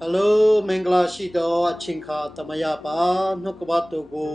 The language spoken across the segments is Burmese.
ဟယ်လိုမင်္ဂလာရှိသောအချိန်ခါသမယပါနှုတ်ကပတ်တော်ကို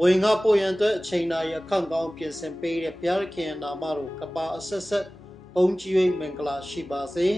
ဝင်ငါပို့ရန်အတွက်အချိန်နာရီအခန့်ကောင်းပြင်ဆင်ပေးတဲ့ဘုရားခင်နာမတော်ကပါအဆက်ဆက်ပုံကြီး၍မင်္ဂလာရှိပါစေ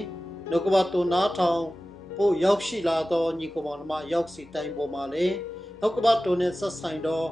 နှုတ်ကပတ်တော်နားထောင်ဖို့ရောက်ရှိလာသောညီကောင်မောင်နှမရောက်စီတိုင်းပေါ်မှာလေနှုတ်ကပတ်တော်နဲ့ဆက်ဆိုင်သော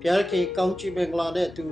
ဘုရားခင်ကောင်းချီးမင်္ဂလာနဲ့အတူ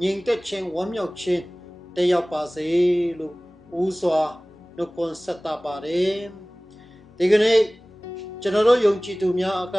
ညီတက်ခြင်းဝမ်းမြောက်ခြင်းတက်ရောက်ပါစေလို့ဦးစွာနှုတ်ခွန်းဆက်တာပါတယ် ဒီကနေ့ကျွန်တော်တို့ယုံကြည်သူများက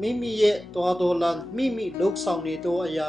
မိမိရဲ့သွားတော်လမ်းမိမိလှုပ်ဆောင်နေသောအရာ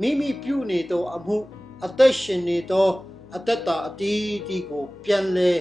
မိမိပြုနေသောအမှုအသက်ရှင်နေသောအသက်တာအတီးတီးကို ပြန်လဲ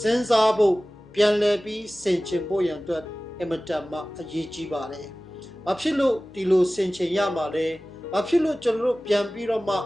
စဉ်းစားဖို့ပြန်လဲပြီးဆင်ခြင်ဖို့ရန်အတွက်အမတန်မှအရေးကြီးပါတယ်။ဘာဖြစ်လို့ဒီလိုဆင်ခြင်ရမှာလဲ။ဘာဖြစ်လို့ကျွန်တော်တို့ပြန်ပြီးတော့မှ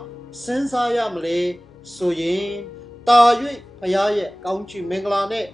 စဉ်းစားရမလဲဆိုရင်တာ၍ဘုရားရဲ့ကောင်းချီးမင်္ဂလာနဲ့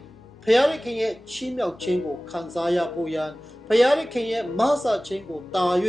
ဖယားရခင်ရဲ့ချီးမြှောက်ခြင်းကိုခံစားရဖို့ရန်ဖယားရခင်ရဲ့မဆာခြင်းကိုတာ၍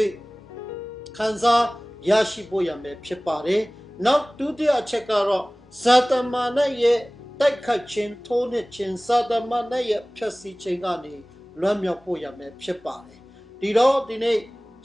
ခံစားရရှိဖို့ရန်ပဲဖြစ်ပါတယ်။နောက်ဒုတိယအချက်ကတော့ဇာတမန်ရဲ့တိုက်ခတ်ခြင်းထိုးနှက်ခြင်းဇာတမန်ရဲ့ဖြည့်ဆည်းခြင်းကနေလွတ်မြောက်ဖို့ရန်ပဲဖြစ်ပါတယ်။ဒီတော့ဒီနေ့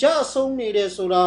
ကြဆုံးနေတယ်ဆိုတာ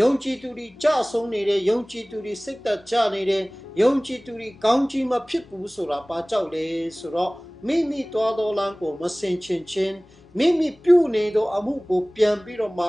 ယုံကြည်သူတွေကြဆုံးနေတဲ့ယုံကြည်သူတွေစိတ်သက်ကြနေတဲ့ယုံ ကြည်သူတွေကောင်းကြီးမဖြစ်ဘူးဆိုတာပါကြောက်လေဆိုတော့မိမိသွားသောလမ်းကိုမစင်ချင်ချင်းမိမိပြုနေသောအမှုကိုပြန်ပြီးတော့မှ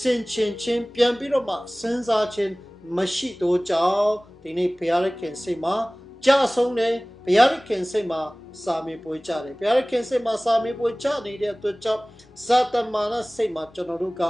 စင်ချင်ချင်းပြန်ပြီးတော့မှစဉ်းစားခြင်းမရှိတော့ကြောင်းဒီနေ့ဘုရားခင်စိတ်မှာကြဆုံးတယ်ဘုရားခင်စိတ်မှာစာမေပွေကြတယ်ဘုရားခင်စိတ်မှာစာမေပွေကြနေတဲ့အတွက်ကြောင့်ဇာတမာနစိတ်မှာကျွန်တော်တို့က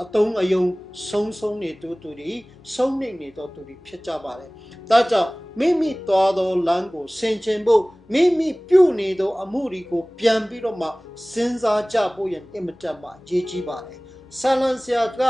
အတုံးအယုံဆုံးဆုံးနေတူတူဒီဆုံးနေနေတော့တူဒီဖြစ်ကြပါတယ်။ဒါကြောင့်မိမိသွားသောလမ်းကိုဆင်ခြင်ဖို့မိမိပြုနေသောအမှုတွေကိုပြန်ပြီးတော့မှစဉ်းစားကြဖို့ရန်အင်မတန်မှအရေးကြီးပါတယ်။ဆာလန်ဆရာက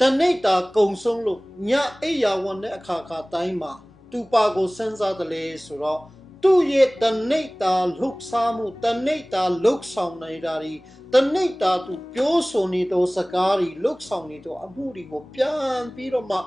တနိတာကုံဆုံးလို့ညအိယာဝန်တဲ့အခါခါတိုင်းမှာ သူပါကိုစဉ်းစားတယ်လေဆိုတော့ သူ့ရဲ့တနိတာလှုပ်ရှားမှုတနိတာလှုပ်ဆောင်နေတာဒီတနိတာသူပြောဆိုနေသောစကားတွေလှုပ်ဆောင်နေသောအမှုတွေကိုပြန်ပြီးတော့မှ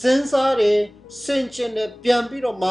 စဉ်းစားတယ်စင်ကျင်တယ်ပြန်ပြီးတော့မှ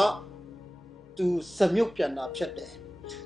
သူစမြုပ်ပြန်တာဖြစ်တယ်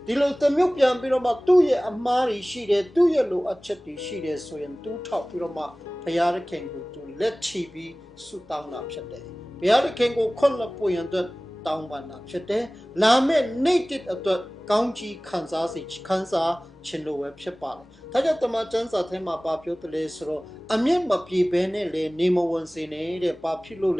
ဒီလိုစမြုပ်ပြန်ပြီးတော့မှသူ့ရဲ့အမားတွေရှိတယ်သူ့ရဲ့လိုအချက်တွေရှိတယ်ဆိုရင်သူထောက်ပြီးတော့မှဘုရားသခင်ကိုသူလက်ချပြီးဆုတောင်းတာဖြစ်တယ်ဘုရားသခင်ကိုခွင့်လွှတ်ဖို့ရန်အတွက် တောင်းပန်တာဖြစ်တယ်။လာမယ့်နေ့တစ်အတွက်ကောင်းကြီးခံစားစေခံစားခြင်းလိုပဲဖြစ်ပါတယ်။ဒါကြောင့်တမန်ကျမ်းစာထဲမှာပါပြောတယ်လေဆိုတော့အမျက်မပြေဘဲနဲ့လေနေမဝင်စေနဲ့တဲ့ပါဖြစ်လို့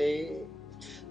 လေ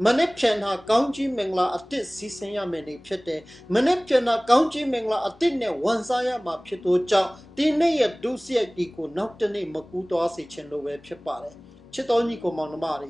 မနေ့ပြန်ဟာကောင်းကြီးမင်္ဂလာအစ်စ်စီးဆင်းရမယ်နေဖြစ်တယ်။မနေ့ပြန်ဟာကောင်းကြီးမင်္ဂလာအစ်စ်နဲ့ဝန်စားရမှာဖြစ်သောကြောင့်ဒီနေ့ရဲ့ဒုစရိုက်ဒီကိုနောက်တနေ့မကူးသွားစေခြင်းလိုပဲဖြစ်ပါတယ်။ချစ်တော်ညီကိုမောင်နှမတွေ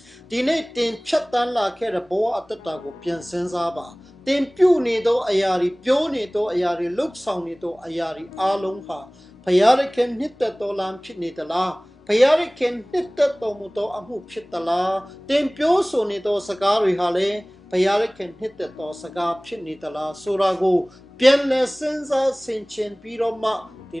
ဒီနေ့တင်ဖြတ်တန်းလာခဲ့တဲ့ဘဝအတ္တတာကိုပြန်စဉ်းစားပါတင်ပြုနေသောအရာတွေပြောနေသောအရာတွေလှုပ်ဆောင်နေသောအရာတွေအားလုံးဟာဘုရားရဲ့ခင်နှစ်သက်တော်လမ်းဖြစ်နေသလားဘုရားရဲ့ခင်နှစ်သက်တော်မူသောအမှုဖြစ်သလားတင်ပြောဆိုနေသောစကားတွေဟာလည်းဘုရားရဲ့ခင်နှစ်သက်တော်စကားဖြစ်နေသလားဆိုတာကိုပြန်လည်စဉ်းစားဆင်ခြင်ပြီးတော့မှဒီ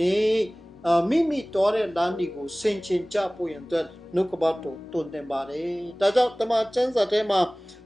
နေ့အ မိမိတော်တဲ့လမ်းဒီကိုဆင်ခြင်ကြဖို့ရန်အတွက်နှုတ်ကပတ်တော်တွင်တင်ပါတယ်။ဒါကြောင့်တမန်ကျမ်းစာထဲမှာ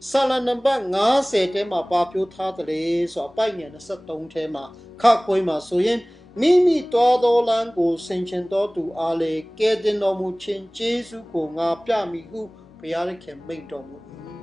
ဆာလနံပါတ်90ထဲမှာပါပြောထားတယ်လေဆိုအပိုက်ငယ်23ထဲမှာခါခွေးမှာဆိုရင်မိမိတော်တော်လမ်းကိုဆင်ခြင်တော်သူအားလေကဲတင်တော်မူခြင်းကျေးဇူးကိုငါပြမိဟုဘုရားသခင်မိန့်တော်မူ၏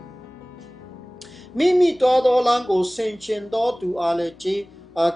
။မိမိတော်တော်လမ်းကိုဆင်ခြင်တော်သူအားလေကျေး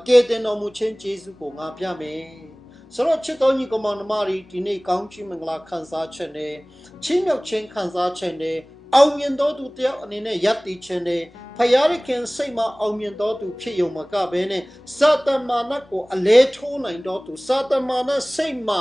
ကဲတင်တော်မူခြင်းကျေးဇူးကိုငါပြမယ်။ ဆိုတော့ချစ်တော်ညီကောင်မတွေဒီနေ့ကောင်းချီးမင်္ဂလာခံစားခြင်းနဲ့ချင်းမြောက်ခြင်းခံစားခြင်းနဲ့အောင်မြင်တော်သူတယောက်အနေနဲ့ယက်တည်ခြင်းနဲ့ဖယားခင်စိတ်မှာအောင်မြင်တော်သူဖြစ်ယုံမကဘဲနဲ့စာတမာနကိုအလဲထိုးနိုင်တော်သူစာတမာနစိတ်မှာ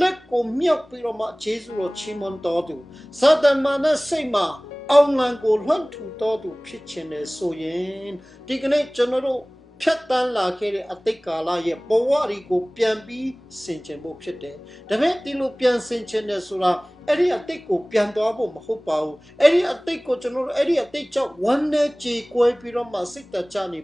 လက်ကိုမြောက်ပြီးတော့မှဂျေဇုတော်ချီးမွမ်းတော်သူစာတမာနစိတ်မှာအောင်လံကိုလွှမ်းထူတော်သူဖြစ်ခြင်းနဲ့ဆိုရင်ဒီကနေ့ကျွန်တော်တို့ ဖြတ်တန်းလာခဲ့တဲ့အတိတ်ကာလရဲ့ဘဝတွေကိုပြန်ပြီးဆင်ခြင်ဖို့ဖြစ်တယ်။ဒါပေမဲ့ဒီလိုပြန်ဆင်ခြင်တယ်ဆိုတာအဲ့ဒီအတိတ်ကိုပြန်သွားဖို့မဟုတ်ပါဘူး။အဲ့ဒီအတိတ်ကိုကျွန်တော်တို့အဲ့ဒီအတိတ်ကြောင့်ဝမ်းနဲ့ကြေကွဲပြီးတော့မှစိတ်တကြနေ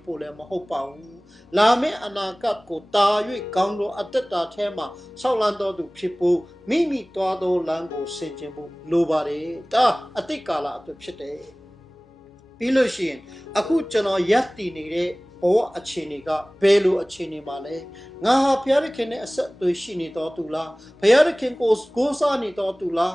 ဖို့လည်းမဟုတ်ပါဘူး။လာမယ့်အနာဂတ်ကိုတာ၍ကောင်းသောအတ္တတာထဲမှာဆောက်လန်းတော်သူဖြစ်ဖို့မိမိသွားသောလမ်းကိုဆင်ခြင်ဖို့လိုပါတယ်။ဒါအတိတ်ကာလအတွက်ဖြစ်တယ်။ပြီးလို့ရှိရင်အခုကျွန်တော်ရက်တည်နေတဲ့ ဘဝအခြေအနေကဘယ်လိုအခြေအနေမှာလဲငါဟာဘုရားသခင်နဲ့အဆက်အသွေးရှိနေတော်သူလားဘုရားသခင်ကိုကိုးစားနေတော်သူလား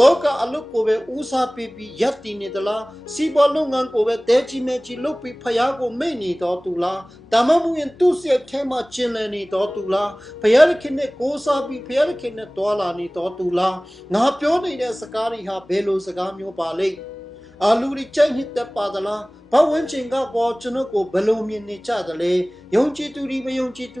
လောကအလုတ်ကိုပဲဦးစားပေးပြီးယက်တည်နေသလားစီးပွားလုပ်ငန်းကိုပဲတဲကြီးမဲကြီးလုပ်ပြီးဖျားကိုမိတ်နေတော်သူလားဒါမှမဟုတ်ရင်သူ့စိတ်ထဲမှာကျင်လည်နေတော်သူလားဘုရားသခင်နဲ့ကိုးစားပြီးဘုရားသခင်နဲ့တွာလာနေတော်သူလားငါပြောနေတဲ့စကားတွေဟာဘယ်လိုစကားမျိုးပါလိမ့် အာလူတွေကြိုက်နှစ်သက်ပါသလားဘဝဝင်ချင်းကပေါ်ကျွန်တော်ကိုဘယ်လိုမြင်နေကြသလဲယုံကြည်သူတွေမယုံကြည်သူ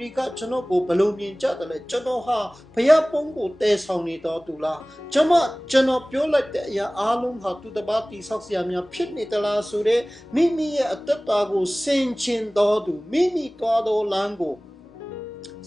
တွေကကျွန်တော်ကိုဘယ်လိုမြင်ကြသလဲကျွန်တော်ဟာဘုရားပုံကိုတည်ဆောင်နေတော်သူလားကျွန်မကျွန်တော်ပြောလိုက်တဲ့အရာအားလုံးဟာသူတပါးတိဆောက်စရာများဖြစ်နေသလားဆိုတဲ့မိမိရဲ့အတ္တတာကိုစင်ချင်တော်သူမိမိတော်တော်လမ်းကို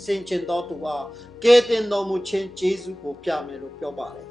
စင်ချင်တော်သူဟာကဲတင်တော်မူခြင်းဂျေဇုကိုပြမယ်လို့ပြောပါတယ်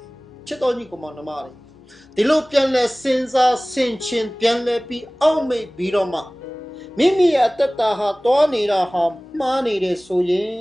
ချစ်တော်ကြီးကမနမတွေ ဒီလိုပြန်လဲစဉ်းစားဆင်ခြင်ပြန်လဲပြီးအောက်မေ့ပြီးတော့မှမိမိရဲ့အတ္တတာဟာတောနေတာဟာမှားနေတယ်ဆိုရင်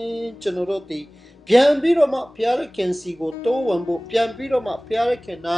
ကျွန်တော်တို့ဒီပြန်ပြီးတော့မှဘုရားရခင်စီကိုတိုးဝင်ဖို့ပြန်ပြီးတော့မှဘုရားရခင်၌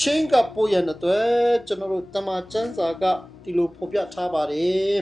ချင်းကပို့ရတဲ့အတွက်ကျွန်တော်တို့တမန်ကျမ်းစာကဒီလိုဖော်ပြထားပါတယ်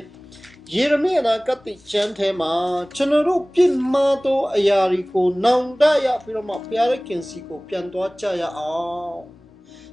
ယေရမိအနာဂတ်ကျမ်းထဲမှာကျွန်တော်တို့ပြစ်မှားသောအရာတွေကိုနောင်တရပြီးတော့မှဘုရားရခင်စီကိုပြန်သွားကြရအောင်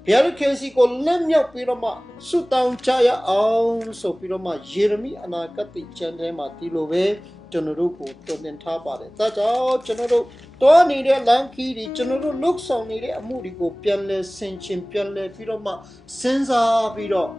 ဘုရားခင်စီကိုလက်မြောက်ပြီးတော့မှဆုတောင်းကြရအောင်ဆိုပြီးတော့မှယေရမိအနာဂတ်ကျမ်းထဲမှာဒီလိုပဲကျွန်တော်တို့ကိုတုံ့ပြန်ထားပါတယ်။ဒါကြောင့်ကျွန်တော်တို့တွားနေတဲ့လမ်းခီးတွေကျွန်တော်တို့လှုပ်ဆောင်နေတဲ့အမှုတွေကိုပြန်လဲဆင်ခြင်ပြန်လဲပြီးတော့မှစဉ်းစားပြီးတော့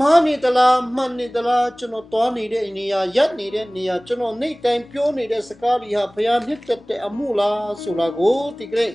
မှားနေသလားမှန်နေသလားကျွန်တော်တွားနေတဲ့နေရာရက်နေတဲ့နေရာကျွန်တော်နေ့တိုင်းပြောနေတဲ့စကားတွေဟာဘုရားမြတ်တဲ့အမှုလားဆိုတာကိုဒီကနေ့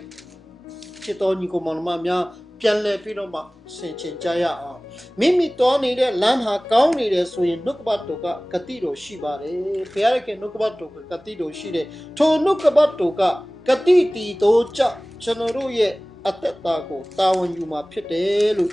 ချစ်တော်ညီကိုမောင်နှမများ ပြန်လဲပြီးတော့မှဆင်ခြင်ကြရအောင်မိမိတော်နေတဲ့လမ်းဟာကောင်းနေတယ်ဆိုရင်နှုတ်ကပတ်တော်ကဂတိတော်ရှိပါတယ်ဘုရားရဲ့နှုတ်ကပတ်တော်ကဂတိတော်ရှိတယ်ထိုနှုတ်ကပတ်တော်ကဂတိတီတော်ကြောင့်ကျွန်တော်တို့ရဲ့အသက်တာကိုတာဝန်ယူမှာဖြစ်တယ်လို့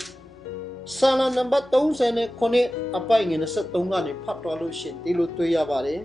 ဆာလနံပါတ်39အပိုင်ငယ်23ကနေဖတ်တော်လို့ရှင်ဒီလိုတွေ့ရပါတယ်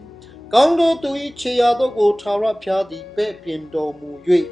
ကောင်းသောသူ၏ခြေရာတို့ကိုထာဝရဘုရားသည်ပဲ့ပြင်တော်မူ၍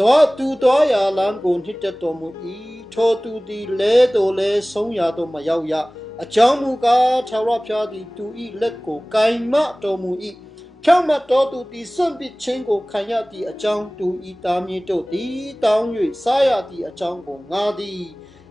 တော့သူတော်ရာလမ်းကိုနှစ်တက်တော်မူ၏ထိုသူသည်လဲတော်လဲဆုံးရာသို့မရောက်ရအကြောင်းမူကားထာဝရဘုရားသည်သူ၏လက်ကိုကင်မတော်မူ၏ဖြောင့်မတ်တော်သူသည်စွန့်ပစ်ခြင်းကိုခံရသည့်အကြောင်းသူဤသားမြေတို့သည်တောင်း၍စားရသည့်အကြောင်းကိုငါသည်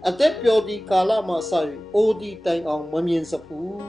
အသက်ပျော်သည့်ကာလမှစ၍အိုဒီတိုင်အောင်မမြင်စဖူး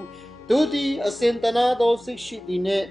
သူသည်အစင်တနာသောစိတ်ရှိသည်နှင့်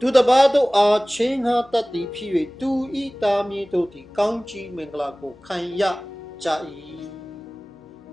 သူတပါတို့အားချင်းဟာတတ်သည်ဖြစ်၍သူဤသားမြေတို့သည်ကောင်းကြီးမင်္ဂလာကိုခံရကြ၏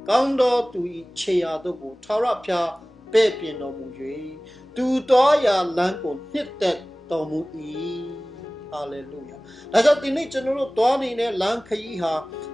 ကောင်းသောသူဤခြေရာတို့ကိုထာဝရဘုရားပဲ့ပြင်တော်မူ၍သူတော်ရာလမ်းကိုနှစ်သက်တော်မူ၏ဟာလေလုယာဒါကြောင့်ဒီနေ့ကျွန်တော်တို့တွားနေတဲ့လမ်းခရီးဟာ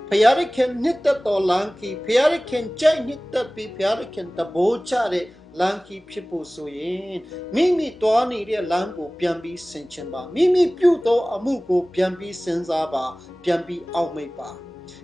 ဖျားရခင်နှစ်သက်တော်လမ်းခီးဖျားရခင်ကြိုက်နှစ်သက်ပြီးဖျားရခင်တဘိုးချတဲ့ လမ်းကြီးဖြစ်ဖို့ဆိုရင်မိမိတွားနေတဲ့လမ်းကိုပြန်ပြီးဆင်ခြင်ပါမိမိပြုတ်သောအမှုကိုပြန်ပြီးစဉ်းစားပါပြန်ပြီးအောက်မိတ်ပါ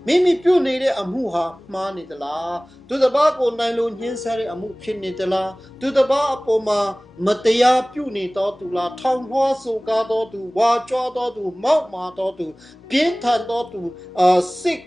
မိမိပြုတ်နေတဲ့အမှုဟာမှားနေသလားသူတစ်ပါးကိုနိုင်လို့ညှင်းဆဲတဲ့အမှုဖြစ်နေသလားသူတစ်ပါးအပေါ်မှာမတရားပြုတ်နေတော်သူလားထောင်လွှားဆိုကားတော်သူဝါကြွားတော်သူမောက်မာတော်သူပြင်းထန်တော်သူအာစိတ်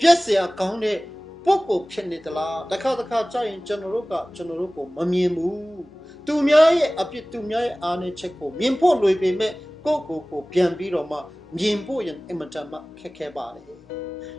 ပြက်เสียကောင်းတဲ့ ပုဂ္ဂိုလ်ဖြစ်နေသလားတစ်ခါတစ်ခါကြာရင်ကျွန်တော်တို့ကကျွန်တော်တို့ကိုမမြင်ဘူးသူများရဲ့အပြစ်သူများရဲ့အားနည်းချက်ကိုမြင်ဖို့လွယ်ပေမဲ့ကိုယ့်ကိုယ်ကိုပြန်ပြီးတော့မှမြင်ဖို့ရင်အင်မတန်မှခက်ခဲပါတယ်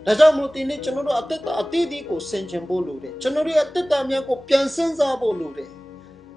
ဒါကြောင့်မို့ဒီနေ့ကျွန်တော်တို့အသက်တာအတိအသီးကိုဆင်ခြင်ဖို့လိုတယ်ကျွန်တော်တို့ရဲ့အသက်တာများကိုပြန်စဉ်းစားဖို့လိုတယ်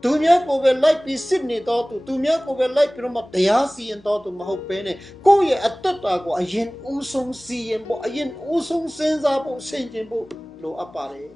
သူများကိုပဲလိုက်ပြီးစစ်နေတော့သူသူများကိုပဲလိုက်ပြီးတော့မှတရားစီရင်တော့သူမဟုတ်ဘဲနဲ့ကိုယ့်ရဲ့အသက်တာကိုအရင်ဦးဆုံးစီရင်ဖို့အရင်ဦးဆုံးစဉ်းစားဖို့ဆင်ခြင်ဖို့ လိုအပ်ပါတယ်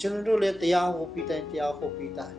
ကျွန်တော်တို့လည်းတရားဟောပြီးတိုင်းတရားဟောပြီးတိုင်း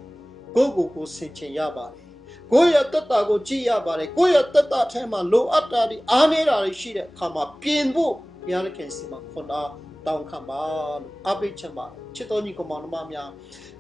ကိုယ့်ကိုယ်ကိုဆင်ခြင်ရပါတယ်ကိုယ့်ရဲ့တတကိုကြည့်ရပါတယ်ကိုယ့်ရဲ့တတထဲမှာလိုအပ်တာတွေအားနေတာတွေရှိတဲ့အခါမှာပြင်ဖို့ဘုရားခင်စီမှာခွန်အားတောင်းခံပါလို့အပိတ်ချင်ပါတယ်ချစ်တော်ညီကောင်မများ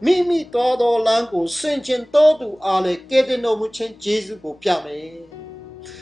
မိမိတော်တော်လမ်းကိုဆင်ခြင်တော်သူအားလည်းကဲတင်တော်မူခြင်းဂျေဇုကိုပြမယ်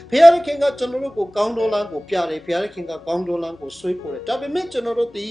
ဘုရားခင်ကကျွန်တော်တို့ကိုကောင်းတော်လမ်းကိုပြတယ်ဘုရားခင်ကကောင်းတော်လမ်းကိုဆွေးပို့တယ်ဒါပေမဲ့ကျွန်တော်တို့ဒီ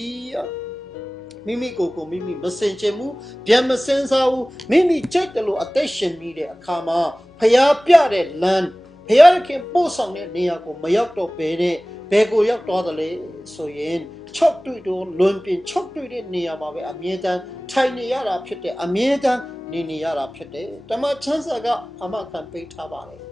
မိမိကိုယ်ကိုမိမိမစင်ချင်ဘူးပြန်မစင်စားဘူးမိမိကြိုက်တယ်လို့အသက်ရှင်နေတဲ့အခါမှာဖျားပြတဲ့လမ်းဖျားခင်ပို့ဆောင်တဲ့နေရာကိုမရောက်တော့ဘဲနဲ့ဘယ်ကိုရောက်တော့တယ်လဲဆိုရင်ချော့တွေ့တော့လွန်ပြင်ချော့တွေ့တဲ့နေရာမှာပဲအမြဲတမ်းထိုင်နေရတာဖြစ်တဲ့အမြဲတမ်းနေနေရတာဖြစ်တယ်ဓမ္မချမ်းစာကအမခံပေးထားပါတယ်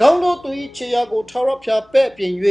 ကောင်းသောသူ၏ခြေရာကိုထာဝရဘုရားပဲ့ပြင်၍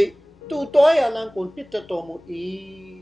သူတော်ရလန်းကိုနှစ်သက်တော်မူ၏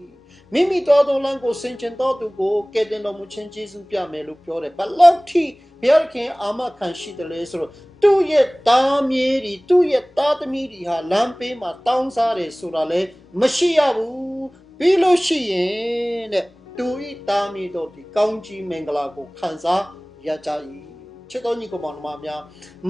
မိမိတော်သောလမ်းကိုဆင်ခြင်တော်သူကိုကယ်တင်တော်မူခြင်းကျေးဇူးပြမယ်လို့ပြောတယ်ဘလောက်ထိဘုရားခင်အာမခံရှိတယ်လဲဆိုတော့သူ့ရဲ့သားမြေးတွေသူ့ရဲ့သားသမီးတွေဟာလမ်းပေးမှာတောင်းစားတယ်ဆိုတာလဲမရှိရဘူးပြီးလို့ရှိရင်တဲ့သူဤသားမြေးတို့ဒီကောင်းကြီးမင်္ဂလာကိုခံစားရကြ၏ချစ်တော်ညီကောင်မများ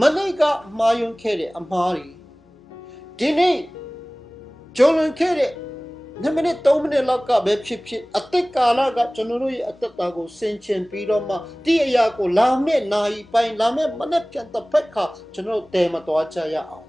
မနေ့ကမှားယွင်းခဲ့တဲ့အမှားတွေဒီနေ့ကြုံလွန်ခဲ့တဲ့ 2မိနစ်3မိနစ်လောက်ကပဲဖြစ်ဖြစ်အသက်ကာလကကျွန်တော်တို့ရဲ့အသက်တာကိုဆင်ခြင်ပြီးတော့မှဒီအရာကိုလာမယ့်နိုင်ပိုင်းလာမယ့်မနေ့ပြန်တစ်ဖက်ခါကျွန်တော်တို့တဲမတော်ကြရအောင်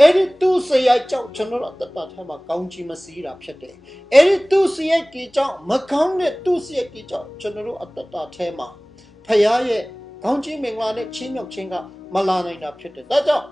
အဲ့ဒီသူစရိုက်ကြောင့်ကျွန်တော်တို့အသက်တာထဲမှာကောင်းကြီးမစည်းတာဖြစ်တယ်အဲ့ဒီသူစရိုက်ကြီးကြောင့်မကောင်းတဲ့သူစရိုက်ကြီးကြောင့်ကျွန်တော်တို့အသက်တာထဲမှာဖခင်ရဲ့ကောင်းကြီးမင်္ဂလာနဲ့ချင်းမြောက်ခြင်းကမလာနိုင်တာဖြစ်တယ်ဒါကြောင့်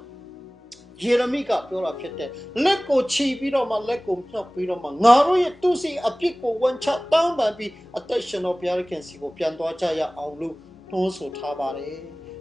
ယေရမိကပြောတာဖြစ်တယ်လက်ကိုချီပြီးတော့မှလက်ကိုမြှောက်ပြီးတော့မှငါတို့ရဲ့သူစီအပြစ်ကိုဝန်ချတောင်းပန်ပြီးအသက်ရှင်တော်ဘုရားခင်စီကိုပြန်သွားကြရအောင်လို့နှိုးဆော်ထားပါတယ်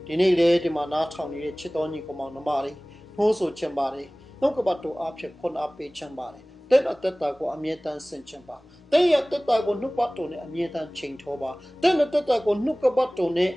ဒီနေ့လေဒီမှာနားထောင်နေတဲ့ချစ်တော်ညီကောင်မောင်နှမတွေနှိုးဆော်ချင်ပါတယ်နှုတ်ကပတ်တော်အဖြစ်ခွန်အားပေးချင်ပါတယ်တဲ့အသက်တာကိုအမြဲတမ်းဆင်ခြင်ပါတဲ့ရသက်တာကိုနှုတ်ပတ်တော်နဲ့အမြဲတမ်းချိန်ထောပါတဲ့သက်တာကိုနှုတ်ကပတ်တော်နဲ့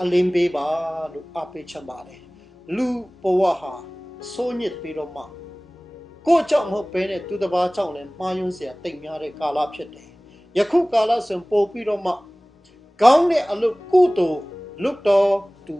အလင်းပေးပါလို့အားပေးချင်ပါတယ်လူဘဝဟာ ဆိုးညစ်ပြီးတော့မှကိုယ့်ကြောင့်မဟုတ်ဘဲနဲ့သူတစ်ပါးကြောင့်လည်းမှားယွင်းเสียတိတ်များတဲ့ကာလဖြစ်တယ်။ယခုကာလဆိုပို့ပြီးတော့မှကောင်းတဲ့အလုပ်ကုသိုလ်လွတ်တော်သူ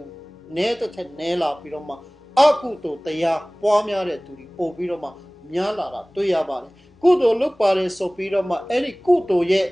နဲတဲ့ထက်နဲလာပြီးတော့မှအကုသိုလ်တရားပွားများတဲ့သူတွေပို့ပြီးတော့မှများလာတာတွေ့ရပါတယ်။ကုသိုလ်လုပ်ပါတယ်ဆိုပြီးတော့မှအဲ့ဒီကုသိုလ်ရဲ့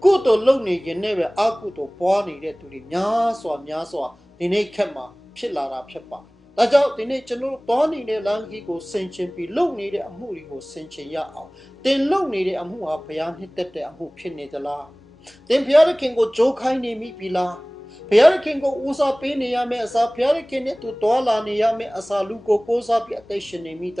ကုသိုလ်လုပ်နေခြင်းနဲ့ပဲအကုသိုလ်ပွားနေတဲ့သူတွေများစွာများစွာဒီနေ့ခက်မှာဖြစ်လာတာဖြစ်ပါတယ်။ ဒါကြောင့်ဒီနေ့ကျွန်တော်တို့တောနေတဲ့လမ်းကြီးကိုဆင်ခြင်ပြီးလုပ်နေတဲ့အမှုတွေကိုဆင်ခြင်ရအောင်။တင်လုပ်နေတဲ့အမှုဟာဘုရားနှစ်သက်တဲ့အမှုဖြစ်နေသလား။တင်ဘုရားခင်ကိုကြိုးခိုင်းနေမိပြီလား။ဘုရားခင်ကိုဦးစားပေးနေရမယ့်အစားဘုရားခင်နဲ့သူတော်လာနေရမယ့်အစားလူကိုကိုးစားပြီးအသက်ရှင်နေမိသ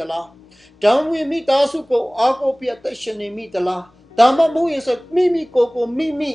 လား။တံဝေမိသားစုကိုအားကိုးပြီးအသက်ရှင်နေမိသလား။ဒါမှမဟုတ်ရင်ဆိုမိမိကိုယ်ကိုမိမိ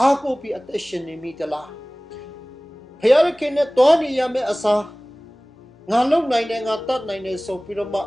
အားကိုးပြီးအသက်ရှင်နေမိသလား။ဘုရားခင်နဲ့တော်နေရမယ့်အစား ငါလုံနိုင်တယ်ငါတတ်နိုင်တယ်ဆိုပြီးတော့မှ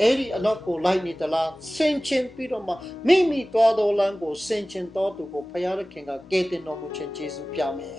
အဲ့ဒီအနောက်ကိုလိုက်နေသလားဆင်ခြင်ပြီးတော့မှမိမိသွားတော်လမ်းကိုဆင်ခြင်တော်သူကိုဖယားရခင်ကကယ်တင်တော်မူခြင်းကျေးဇူးပြမယ်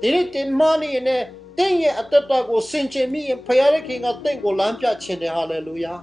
ဒီနေ့တင်မနေနဲ့တင့်ရဲ့အတ္တကိုဆင်ခြင်မိရင်ဖယားရခင်ကတင့်ကိုလမ်းပြခြင်းတယ်ဟာလေလုယာ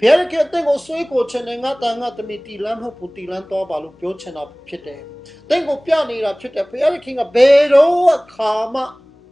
ဘုရားကတင့်ကိုဆွေးကိုချင်တယ်ငါတန်ငါတမီတီလမ်းမဟုတ်ဘူးတီလမ်းတော့ပါလို့ပြောချင်တာဖြစ်တယ်တင့်ကိုပြနေတာဖြစ်တယ်ဘုရားခင်ကဘယ်တော့အခါမှ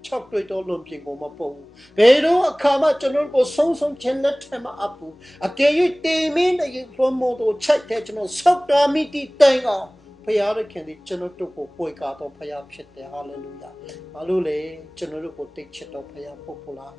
6တွေ့တော့လွန်ပြင်ကိုမပုံဘူးဘယ်တော့အခါမှကျွန်တော်ကိုဆုံးဆုံးချင်းလက်ထမအပ်ဘူးအကယ်၍တေမင်းတဲ့ဘုံမို့တို့ချက်တဲ့ကျွန်တော်ဆောက်တာမိတီတိုင်အောင်ဖရာရခင်ဒီကျွန်တော်တို့ကိုပွေကားတော့ဖရာဖြစ်တယ်ဟာလေလုယာဘာလို့လဲကျွန်တော်တို့ကိုတိတ်ချစ်တော့ဖရာပုတ်ပလား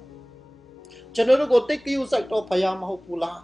ကျွန်တော်တို့ကိုတိတ်ကြည့်ဆိုင်တော့ဖရာမဟုတ်ဘူးလား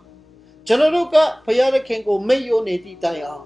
ကျွန်တော်တို့ကဖရာရခင်ကိုမိတ်ယိုနေသည့်တိုင်အောင်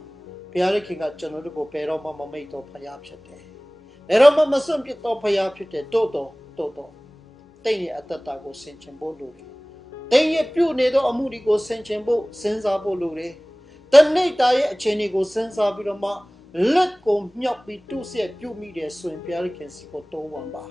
ဖရာရခင်ကကျွန်တော်တို့ကိုဘယ်တော့မှမမိတ်တော့ဖရာဖြစ်တယ် ဘယ်တော့မှမစွန့်ပစ်တော့ဖရာဖြစ်တဲ့တို့တော်တို့တော်တိတ်ရဲ့အတ္တတာကိုဆင်ခြင်ဖို့လိုတယ်တိတ်ရဲ့ပြုတ်နေသောအမှုတွေကိုဆင်ခြင်ဖို့စဉ်းစားဖို့လိုတယ်တနေ့တာရဲ့အခြေအနေကိုစဉ်းစားပြီးတော့မှလက်ကိုမြောက်ပြီးတုဆက်ပြုတ်မိတယ်ဆိုရင်ဘုရားခင်စီကိုတောင်းဝံပါ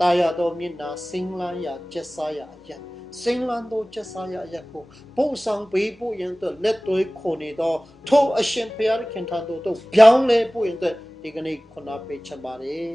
တာယာတော်မျက်နာစင်းလန်းရာကျက်စားရာအရက်စင်းလန်းတော်ကျက်စားရာအရက်ကိုပို့ဆောင်ပေးဖို့ရန်အတွက်လက်တွေခုန်နေတော့ထိုအရှင်ဘုရားခင်ထံတော်တို့ပြောင်းလဲဖို့ရန်အတွက် ဒီကနေ့ခုနပေးချင်ပါတယ်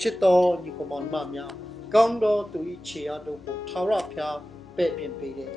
ချစ်တော်ညီကောင်မများကောင်းတော်သူ၏ခြေအားတို့ကိုထာဝရဘုရားပဲ့ပြင်ပေးတယ်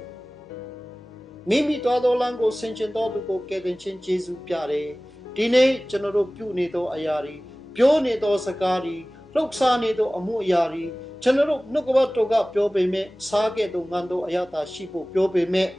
မိမိတော်တော်လမ်းကိုဆင်ခြင်တော်သူကိုကယ်တင်ခြင်းကျေးဇူးပြတယ်ဒီနေ့ကျွန်တော်တို့ပြုနေသောအရာတွေပြောနေသောစကားတွေလှုပ်ရှားနေသောအမှုအရာတွေကျွန်တော်တို့နှုတ်ကပတ်တော်ကပြောပေမဲ့စားခဲ့သောငန်သောအရာတာရှိဖို့ပြောပေမဲ့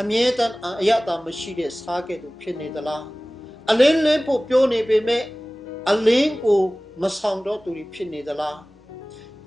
အမြဲတမ်းအရာတာမရှိတဲ့စားခဲ့သူဖြစ်နေသလား အလင်းလင်းဖို့ပြောနေပေမဲ့အလင်းကိုမဆောင်တော့သူတွေဖြစ်နေသလား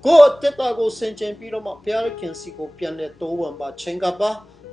ကိုယ်တက်တာကိုဆင်ခြင်ပြီးတော့မှဘုရားခင်စီကိုပြန်လဲတိုးဝင်ပါချင်းကပါ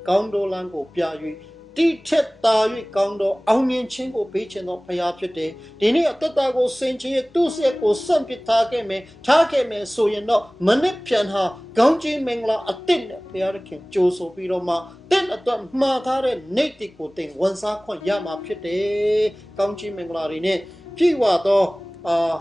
ကောင်းတော်လမ်းကိုပြ၍ တိထက်တာ၍ကောင်းတော်အောင်မြင်ခြင်းကိုပေးခြင်းသောဘုရားဖြစ်တယ်ဒီနေ့အသက်တာကိုဆင်ခြင်ရသူ့ဆက်ကိုစွန့်ပစ်ထားခဲ့မယ်ထားခဲ့မယ်ဆိုရင်တော့မနစ်ပြန်ဟာကောင်းကြီးမင်္ဂလာအသစ်နဲ့ဘုရားခင်ကြိုးဆိုပြီးတော့မှတင့်အတွက်မှားထားတဲ့နေတိကိုတင်ဝန်စားခွင့်ရမှာဖြစ်တယ်ကောင်းကြီးမင်္ဂလာတွေနဲ့ပြည့်ဝသောအာ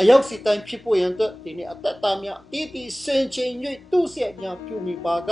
အရောက်စီတိုင်းဖြစ်ဖို့ရန်အတွက်ဒီနေ့အသက်တာများတည်တည်စင်ချိန်၍သူ့ဆက်များပြုမိပါက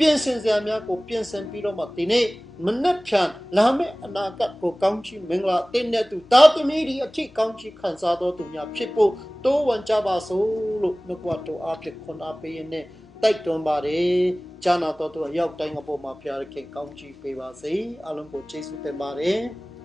ပြင်ဆင်စရာများကိုပြင်ဆင်ပြီးတော့မှဒီနေ့မနက်ဖြန်လာမယ့်အနာဂတ်ကိုကောင်းချီးမင်္ဂလာတင်တဲ့သူတာသမီးဒီအထိကောင်းချီးခံစားတော်သူများဖြစ်ဖို့တိုးဝန်ကြပါစို့လို့နှုတ်ကပတ်တော်အဖြစ်ခွန်အားပေးရင်းတိုက်တွန်းပါတယ်။ဂျာနာတော်သူအရောက်တိုင်းအပေါ်မှာဖျားရခင်ကောင်းချီးပေးပါစေ။အလုံးကိုကျေးဇူးတင်ပါတယ်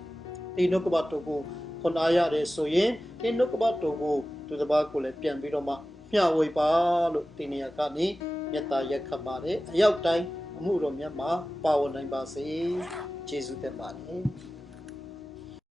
။ဒီနှုတ်ကပတ်တော်ကိုခွန်အားရတယ်ဆိုရင်ဒီနှုတ်ကပတ်တော်ကိုသူတစ်ပါးကိုလည်းပြန်ပြီးတော့မှ မျှဝေပါလို့ဒီနေရာကနေမေတ္တာရက်ခတ်ပါတယ်။အရောက်တိုင်းအမှုတော်မြတ်မှာပါဝင်နိုင်ပါစေ။ကျေးဇူးတင်ပါတယ်။